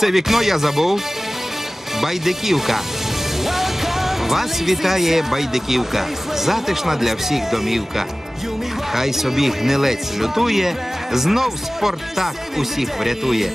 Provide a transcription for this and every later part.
це вікно я забув. Байдиківка. Вас вітає байдиківка. Затишна для всіх домівка. Хай собі гнилець лютує, знов Спартак усіх врятує.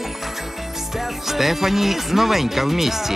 Стефані новенька в місті.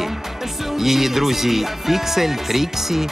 Її друзі Піксель, Тріксі,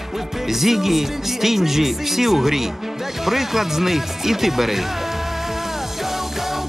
Зігі, Стінджі, всі у грі. Приклад з них і ти бери.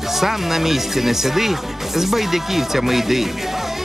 Сам на місці не сиди, з байдиківцями йди.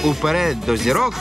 Уперед до зірок,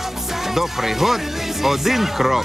до пригод один крок.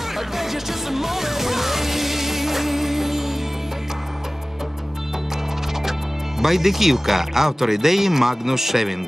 Байдиківка, автор ідеї Магнус Шевінг.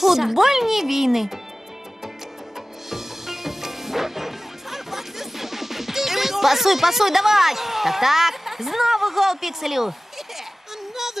Футбольні війни. Пасуй, пасуй, давай! Так, так. Знову гол пікселю.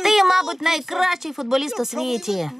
Ти, мабуть, найкращий футболіст у світі.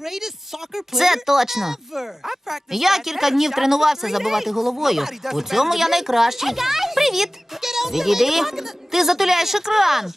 Це точно. Я кілька днів тренувався забивати головою. У цьому я найкращий. Привіт! Відійди. Ти затуляєш екран.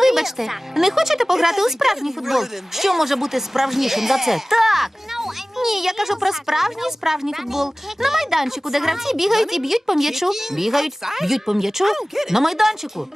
Вибачте, не хочете пограти у справжній футбол? Що може бути справжнішим за це? Так! Ні, я кажу про справжній справжній футбол. На майданчику, де гравці бігають і б'ють по м'ячу. Бігають, б'ють по м'ячу. На майданчику.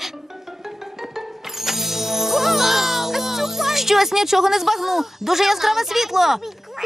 Щось нічого не збагну. Дуже яскраве світло.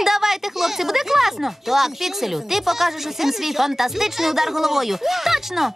Давайте, хлопці, буде класно. Так, пікселю, ти покажеш усім свій фантастичний удар головою. Точно.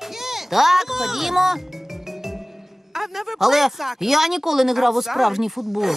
Так, ходімо. Але я ніколи не грав у справжній футбол.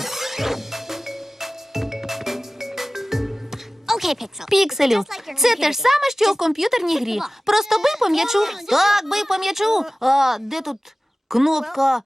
Пікселю, це те ж саме, що у комп'ютерній грі. Просто бий по м'ячу. Так, бий по м'ячу. А де тут кнопка?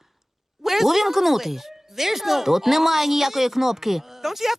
Увімкнути. Тут немає ніякої кнопки.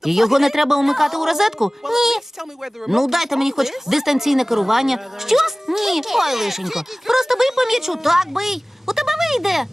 І його не треба умикати у розетку? Ні. Ну дайте мені хоч дистанційне керування. Що? Ні. Ой, лишенько. Просто бий по м'ячу. Так, бий. У тебе вийде.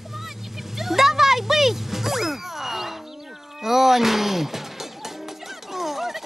Давай, бий. О, ні.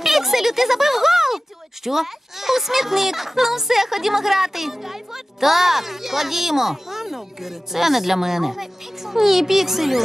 Пікселю, ти забив гол. Що? У смітник. Ну все, ходімо грати. Так, ходімо. Це не для мене. Ні, пікселю.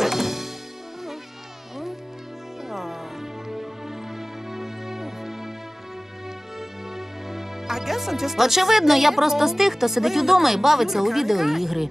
Очевидно, я просто з тих, хто сидить удома і бавиться у відеоігри.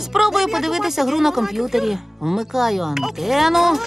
Спробую подивитися гру на комп'ютері. Вмикаю антенну.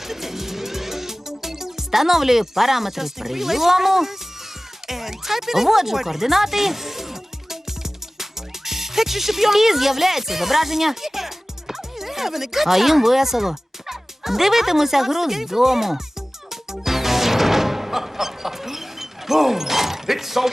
Встановлюю параметри прийому. Вводжу координати. І з'являється зображення. А їм весело. Дивитимуся гру з дому.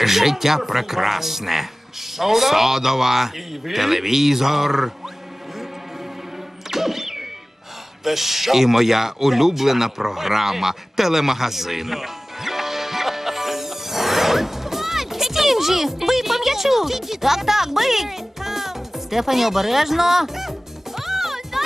Життя прекрасне. Содова, телевізор і моя улюблена програма телемагазин. Стінджі, бий по м'ячу. Так, так, бий. Стефані, обережно.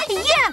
Є!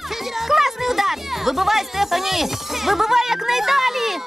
Класний удар! Вибивай, Стефані! Вибивай якнайдалі!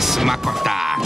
Смакота.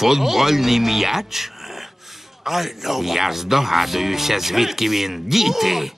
Футбольний м'яч. Я здогадуюся, звідки він. Діти.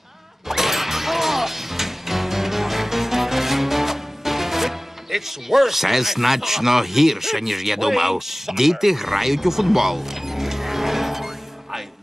Все значно гірше, ніж я думав. Діти грають у футбол.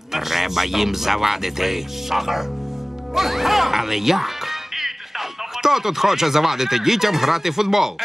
Треба їм завадити. Але як? Хто тут хоче завадити дітям грати в футбол?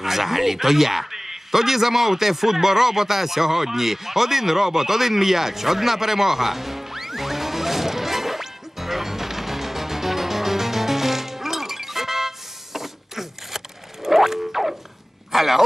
Взагалі-то я. Тоді замовте футборобота сьогодні. Один робот, один м'яч, одна перемога.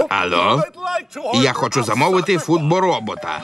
Алло? Я хочу замовити футборобота.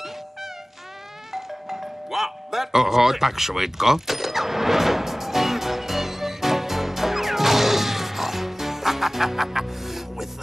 Ого, так швидко.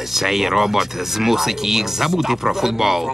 Цей робот змусить їх забути про футбол.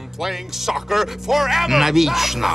Навічно.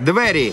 Двері.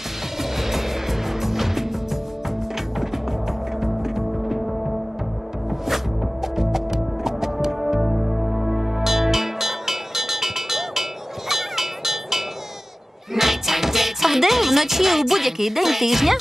Вдень, вночі, у будь-який день тижня.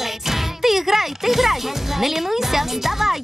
Ти грай, ти грай. Не лінуйся, вставай.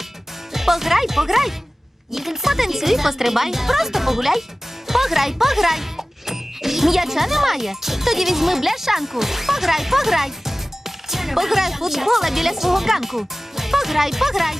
Пограй, пограй. Потанцюй, пострибай, просто погуляй. Пограй, пограй. М'яча немає. Тоді візьми бляшанку. Пограй, пограй. Пограй футбола біля свого ганку. Пограй, пограй.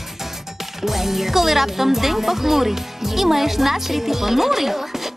Коли раптом день похмурий і маєш настрій ти понурий,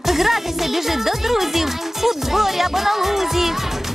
гратися біжи до друзів в футболі або на лузі.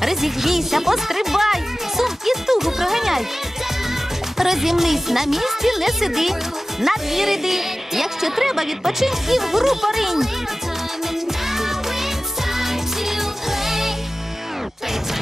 Розігрійся, пострибай, сум і тугу проганяй. Розімнись на місці, не сиди, на двір іди. Якщо треба, відпочинь і в гру поринь.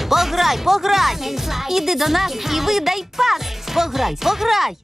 Пограй, пограй. Іди до нас і видай пас. Пограй, пограй.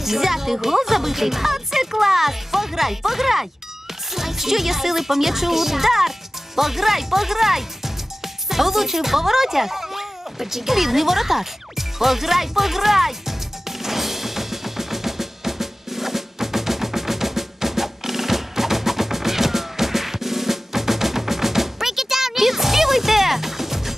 Взяти гол забити, а це клас! Пограй, пограй! Що є сили по м'ячу удар! Пограй, пограй! Влучив по воротях! Бідний воротар! Пограй, пограй!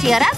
Ще раз.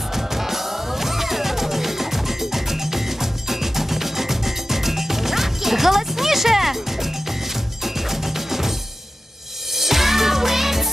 Голосніше!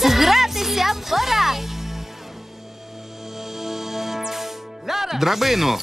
Гратися пора! Драбину.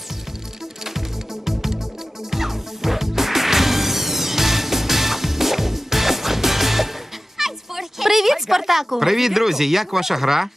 Привіт, Спартаку! Привіт, друзі. Як ваша гра?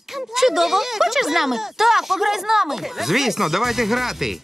Чудово! Хочеш з нами? Так, пограй з нами! Звісно, давайте грати.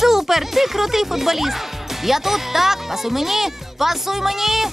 Супер! Ти крутий футболіст! Я тут так, пасуй мені, пасуй мені!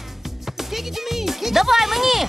Давай мені!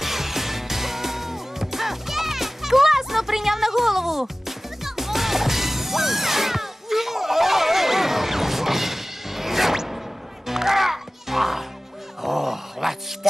Класно прийняв на голову!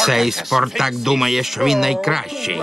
Цей Спартак думає, що він найкращий.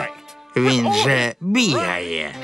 Він же бігає.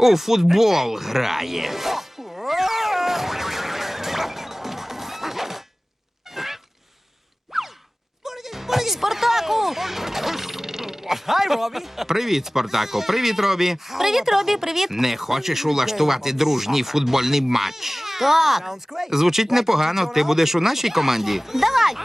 У футбол грає. Привіт, Спартаку. Привіт, Робі. Привіт, Робі, привіт! Не хочеш улаштувати дружній футбольний матч? Так, Звучить непогано. Ти будеш у нашій команді. давай!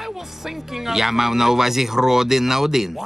Я мав на увазі гру один на один.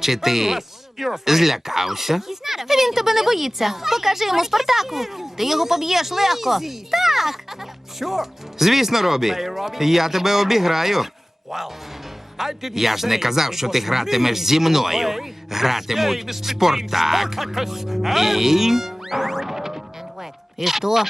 Чи ти злякався? Він тебе не боїться. Покажи йому Спартаку. Ти його поб'єш легко. Так, Звісно, Робі. Я тебе обіграю. Я ж не казав, що ти гратимеш зі мною. Гратимуть Спартак і. і хто?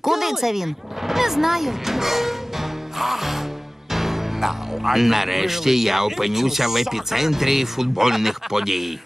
Куди це він? Не знаю. Нарешті я опинюся в епіцентрі футбольних подій.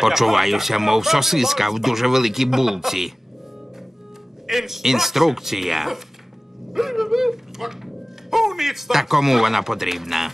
Почуваюся, мов сосиска в дуже великій булці. Інструкція. Та кому вона потрібна?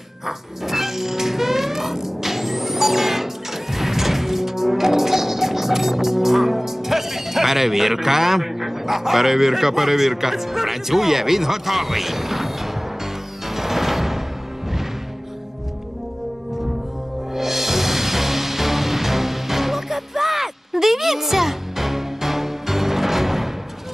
Перевірка. Перевірка, перевірка. Працює, він готовий.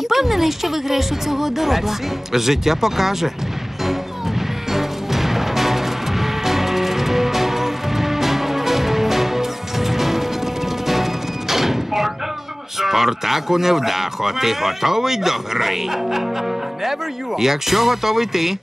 Ти упевнений, що виграєш у цього доробла? Життя покаже. Спартаку невдахо. Ти готовий до гри? Якщо готовий ти,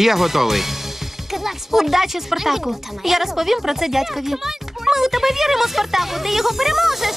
я готовий. Удачі, Спартаку. Я розповім про це дядькові. Ми у тебе віримо, Спартаку, ти його переможеш.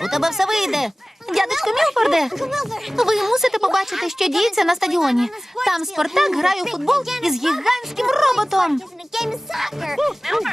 У тебе все вийде. Дядечко Мілфорде, ви мусите побачити, що діється на стадіоні. Там Спартак грає у футбол із гігантським роботом.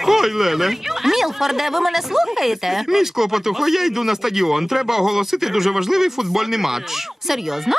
Ой, Леле, Мілфорде, ви мене слухаєте? мій склопотухо, я йду на стадіон. Треба оголосити дуже важливий футбольний матч. Серйозно?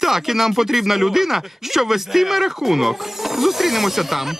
Так, і нам потрібна людина, що вестиме рахунок. Зустрінемося там.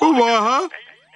Увага!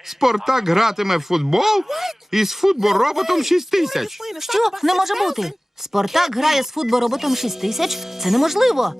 Спартак гратиме в футбол із футбороботом 6000. Що? Не може бути. Спартак грає з футбороботом 6 тисяч? Це неможливо.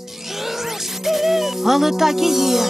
Але так і є.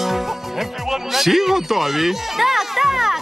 Всі готові? Так, так.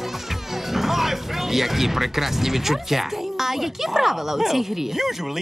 Які прекрасні відчуття. А які правила у цій грі?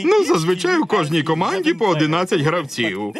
Ну, зазвичай у кожній команді по 11 гравців.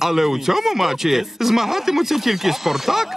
Але у цьому матчі змагатимуться тільки Спартак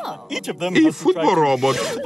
і футборобот.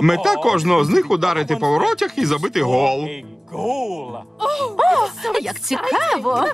Мета кожного з них ударити по воротях і забити гол. Як цікаво.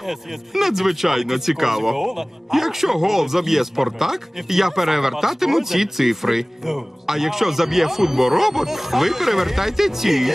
Надзвичайно цікаво. Якщо гол заб'є Спартак, я перевертатиму ці цифри. А якщо заб'є футборобот, ви перевертайте ці.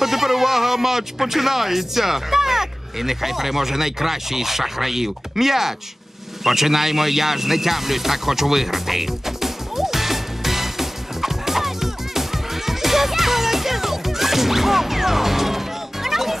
А тепер увага, матч починається. Так. І нехай переможе найкращий із шахраїв. М'яч. Починаємо, я ж не тямлюсь, так хочу виграти.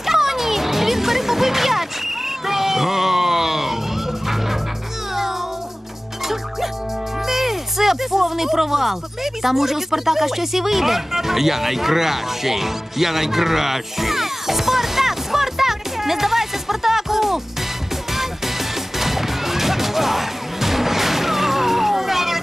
О, ні! Він перехопив м'яч. Це повний провал. Та може у Спартака щось і вийде. Я найкращий! Я найкращий! Спартак! Спартак! Не здавайся, Спартаку!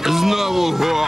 Знову гол!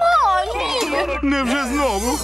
О, ні! Невже знову?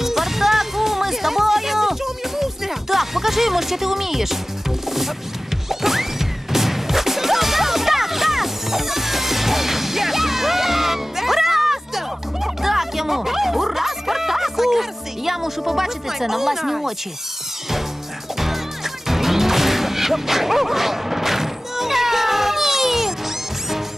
Спартаку, ми з тобою! Так, покажи йому, що ти вмієш. Йому! Ура, Спартаку! Я мушу побачити це на власні очі.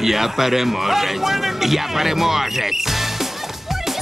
Я переможець! Я переможець!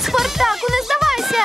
Спартаку, не здавайся!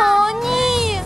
О, ні!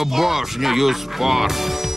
Обожнюю спорт!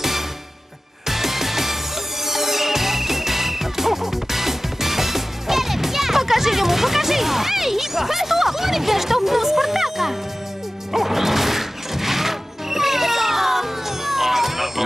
Йому, покажи! Стоп! Де штовхнув Спартака?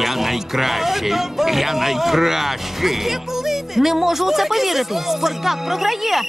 Я найкращий! Я найкращий! Не можу у це повірити. Спартак програє.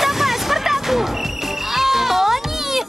Давай, Спартаку! О, ні!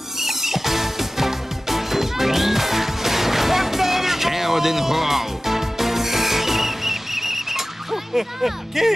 Ще один гол!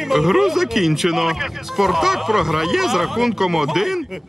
Гру закінчено. Спартак програє з рахунком один.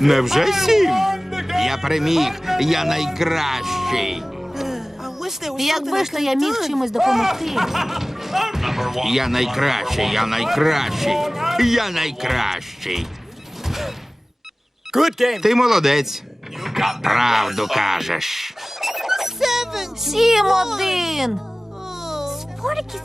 Невже сім? Я переміг! Я найкращий! Якби ж то я міг чимось допомогти. Я найкращий, я найкращий, я найкращий. Ти молодець. Правду кажеш. Сім один.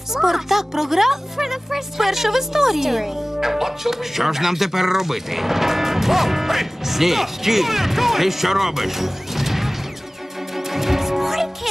Спартак програв вперше в історії. Що ж нам тепер робити? Ні, стій! Ти що робиш?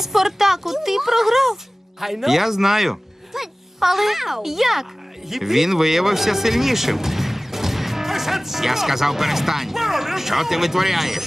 Спартаку, ти програв. Я знаю. Але як? Він виявився сильнішим. Я сказав, перестань. Що ти витворяєш?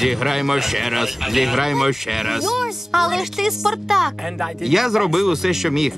Зіграємо ще раз, зіграємо ще раз. Але ж ти Спартак. Я зробив усе, що міг.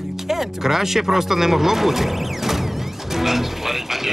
Краще просто не могло бути.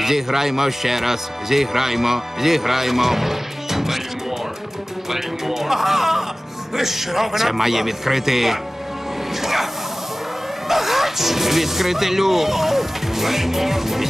Зіграємо ще раз, зіграємо, зіграємо. Це має відкрити. Відкрити люк.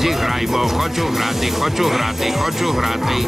Зіграємо, хочу грати, хочу грати, хочу грати.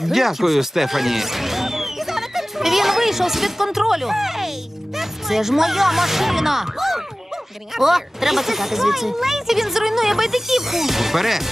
Дякую, Стефані. Він вийшов з-під контролю. Це ж моя машина. О, треба тікати звідси. Він зруйнує байдиківку. Вперед!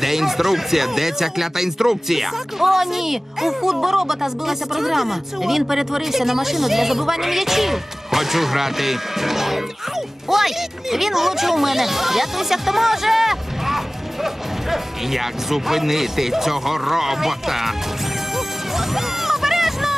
Де інструкція? Де ця клята інструкція? О, ні! У футборобота збилася програма. Він перетворився на машину для забивання м'ячів. Хочу грати. Ой, він влучив у мене. Рятуйся, хто може. Як зупинити цього робота? Обережно!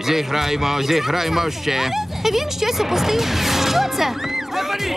Зіграймо, зіграймо ще. Він щось упустив. Що це?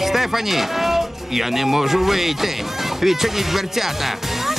Стефані, я не можу вийти. Відчиніть дверцята.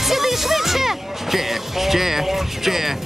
Сюди швидше. Ще, ще, ще.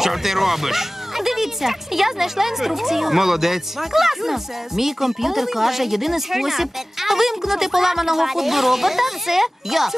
Що ти робиш? Дивіться, я знайшла інструкцію. Молодець. Класно! Мій комп'ютер каже, єдиний спосіб вимкнути поламаного футборобота це як?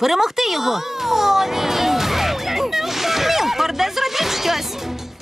Перемогти його. О, ні.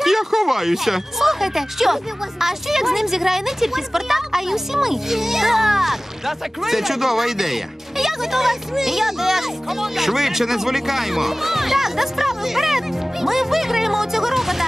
Я ховаюся. Слухайте, що? А що як з ним зіграє не тільки Спартак, а й усі ми? Так, Це чудова ідея. я готова. Я теж. Швидше не зволікаймо. Так, до справи, вперед! Ми виграємо у цього робота.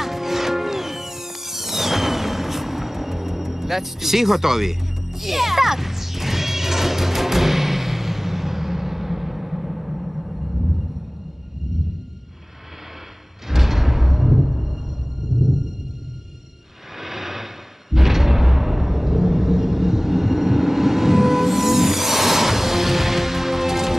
Всі готові. Так.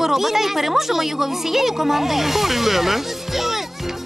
Проти футборобота і переможемо його всією командою. Ой, Леле.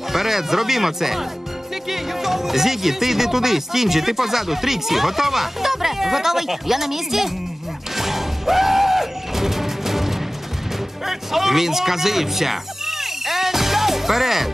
Вперед, зробімо це. Зігі, ти йди туди. Стінджі, ти позаду. Тріксі, готова? Добре, готовий. Я на місці. Він сказився. Вперед!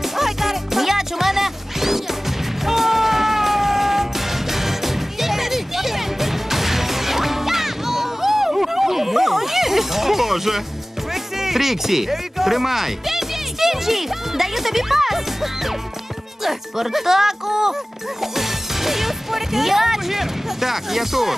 М'яч у мене. Боже! Тріксі, тримай! Стінджі, даю тобі пас. Спартаку. М'яч. Так, я тут.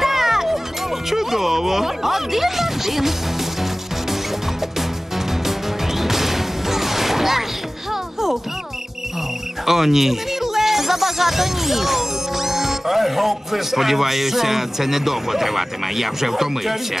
Так. Чудово. Один-один. О, ні. Забагато ніг. Сподіваюся, це недовго триватиме. Я вже втомився.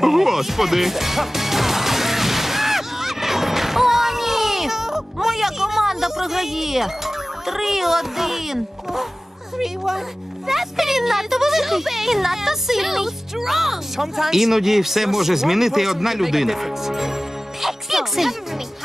Господи. О, ні! Моя команда програє. Три-один. Він надто великий і надто сильний. Іноді все може змінити одна людина. Піксель,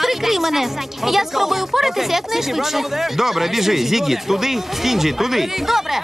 прикрий мене. Я спробую впоратися якнайшвидше. Добре, біжи, Зігі, туди, Стінджі, туди. Добре.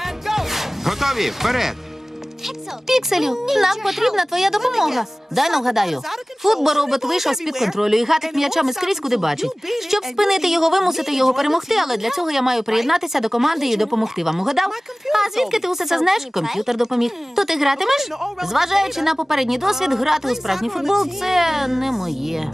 Готові? Вперед! Пікселю, нам потрібна твоя допомога. Дай нам вгадаю. Футборобот вийшов з-під контролю і гатить м'ячами скрізь, куди бачить. Щоб спинити його, вимусити його перемогти, але для цього я маю приєднатися до команди і допомогти вам. Угадав? А звідки ти усе це знаєш? Комп'ютер допоміг. То ти гратимеш? Зважаючи на попередній досвід, грати у справжній футбол це не моє.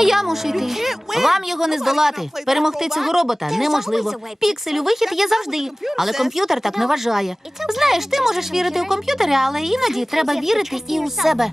Я мушу йти. Вам його не здолати. Перемогти цього робота неможливо. Пікселю вихід є завжди, але комп'ютер так не вважає. Знаєш, ти можеш вірити у комп'ютери, але іноді треба вірити і у себе.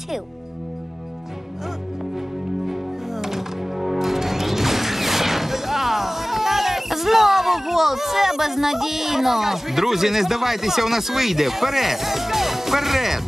Знову гол, це безнадійно. Друзі, не здавайтеся, у нас вийде. Вперед! Вперед!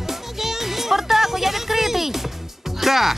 Спартаку, я відкритий. Так!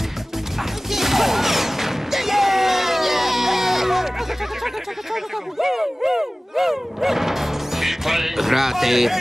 Грати.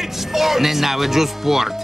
Ненавиджу спорт.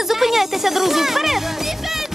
Не зупиняйтеся, друзі, вперед!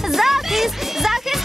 Захист! Захист!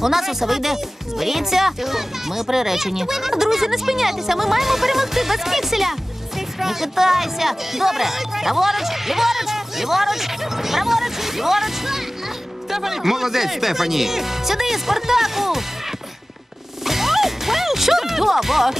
У нас усе вийде. Зберіться. Ми приречені. Друзі, не спиняйтеся, ми маємо перемогти без пікселя. Не хитайся. Добре. Праворуч, ліворуч, ліворуч, праворуч, ліворуч. Молодець, Стефані! Сюди, Спартаку! Чудово!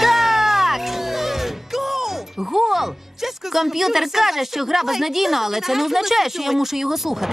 Так! Гол! Комп'ютер каже, що гра безнадійна, але це не означає, що я мушу його слухати.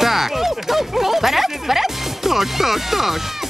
Так, Вперед, вперед. так, так, так.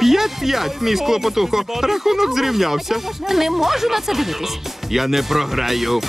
П'ять-п'ять, мій склопотухо. Рахунок зрівнявся. Не можу на це дивитись. Я не програю.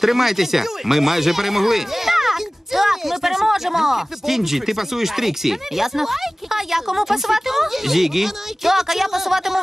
Тримайтеся, ми майже перемогли. Так, так, ми переможемо. Стінджі, ти пасуєш Тріксі. Ясно. А я кому пасуватиму? Зігі, Так, а я пасуватиму.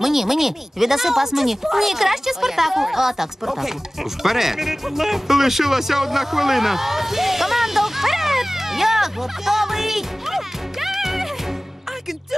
Мені, мені. Віддаси пас мені. Ні, краще Спартаку. А так, Спартаку. вперед. Лишилася одна хвилина. Командо! Я готовий.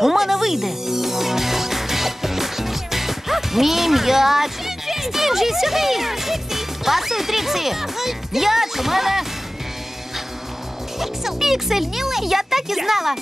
У мене вийде. Мій м'яч. Стінджі, сюди. Пасуй, Тріксі. М'яч у мене. Піксель. Я так і знала.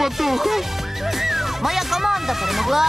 Мій. Моя команда перемогла.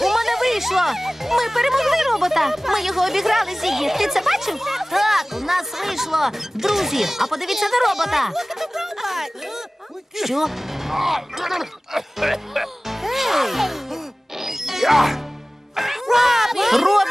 У мене вийшло. Ми перемогли робота. Ми його обіграли, Зігі. Ти це бачив? Так, у нас вийшло. Друзі, а подивіться на робота. Що? Робі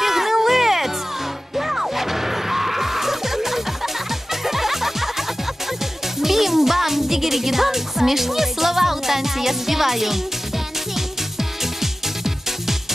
Бім-бам, дігірігідон. Смішні слова у танці я співаю.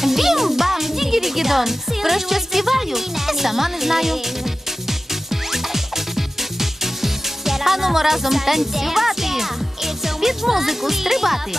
Бім-бам, дігірігідон. Про що співаю? І сама не знаю. Анумо разом танцювати. Під музику стрибати.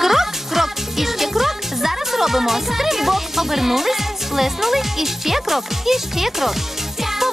Крок, крок і ще крок. Зараз робимо стрибок. Обернулись, сплеснули і ще крок, і ще крок.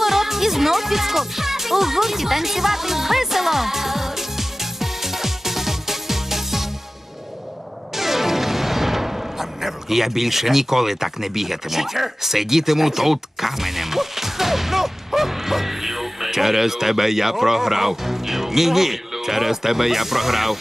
Поворот і знов підскок. У гурті танцювати весело. Я більше ніколи так не бігатиму. Сидітиму тут каменем. Через тебе я програв. Ні, ні, через тебе я програв.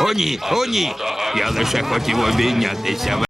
О, ні, о, ні. Я лише хотів обійнятися.